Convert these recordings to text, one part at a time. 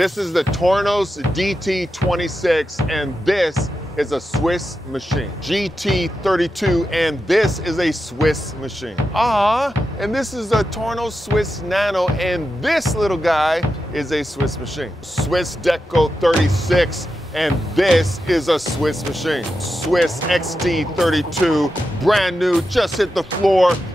This is the Tornos DT26 and this is a Swiss machine. GT32 and this is a Swiss machine. Ah, and this is a Tornos Swiss Nano and this little guy is a Swiss machine. Swiss Deco 36 and this is a Swiss machine. Swiss XT32, brand new, just hit the floor,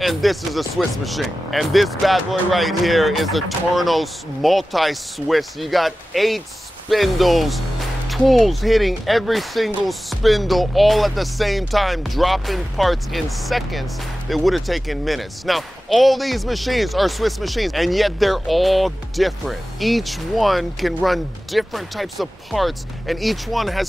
and this is a Swiss machine. And this bad boy right here is the Tornos Multi-Swiss. You got eight spindles, tools hitting every single spindle all at the same time, dropping parts in seconds that would have taken minutes. Now, all these machines are Swiss machines, and yet they're all different. Each one can run different types of parts, and each one has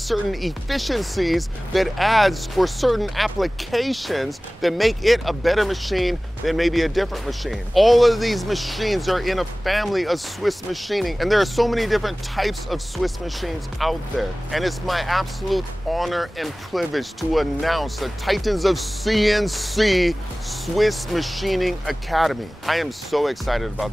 certain efficiencies that adds for certain applications that make it a better machine than maybe a different machine. All of these machines are in a family of Swiss machining, and there are so many different types of Swiss machines out there. And it's my absolute honor and privilege to announce the Titans of CNC Swiss Machining Academy. I am so excited about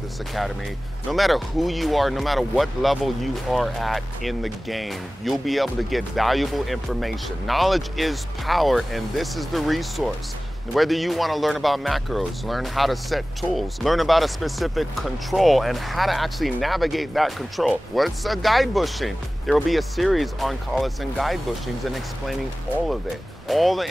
this academy. No matter who you are, no matter what level you are at in the game, you'll be able to get valuable information. Knowledge is power, and this is the resource. Whether you want to learn about macros, learn how to set tools, learn about a specific control and how to actually navigate that control. What's a guide bushing? There will be a series on collets and guide bushings and explaining all of it. All the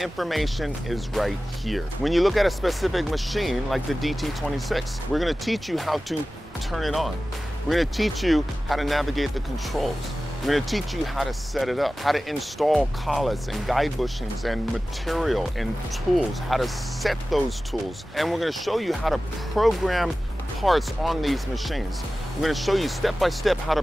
information is right here. When you look at a specific machine like the DT26, we're gonna teach you how to turn it on. We're gonna teach you how to navigate the controls. We're gonna teach you how to set it up, how to install collets and guide bushings and material and tools, how to set those tools. And we're gonna show you how to program parts on these machines. We're gonna show you step by step how to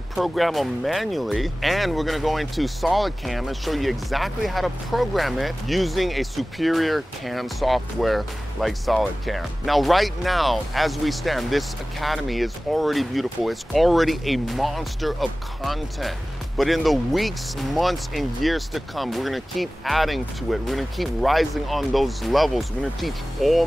program them manually, and we're gonna go into SolidCAM and show you exactly how to program it using a superior CAM software like SolidCAM. Now, right now, as we stand, this academy is already beautiful. It's already a monster of content. But in the weeks, months, and years to come, we're gonna keep adding to it. We're gonna keep rising on those levels. We're gonna teach all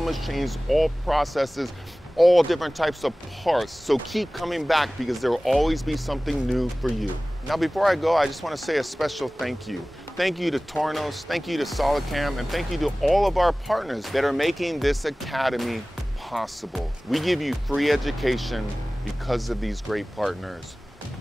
machines, all processes, all different types of parts. So keep coming back because there will always be something new for you. Now, before I go, I just wanna say a special thank you. Thank you to Tornos, thank you to SolidCAM, and thank you to all of our partners that are making this academy possible. We give you free education because of these great partners.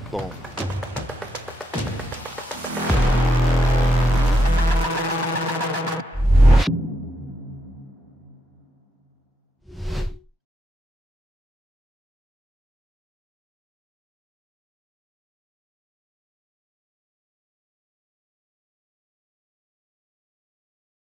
Boom.